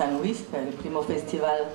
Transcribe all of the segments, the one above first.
San Luis, el primo Festival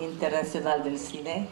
Internacional del Cine.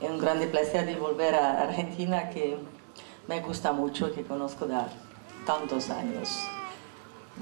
Es un grande placer de volver a Argentina que me gusta mucho, que conozco de tantos años.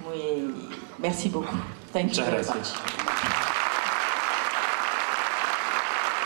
Muy, merci beaucoup. Thank Muchas very gracias. much.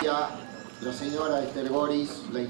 Ya la señora Esther Boris, la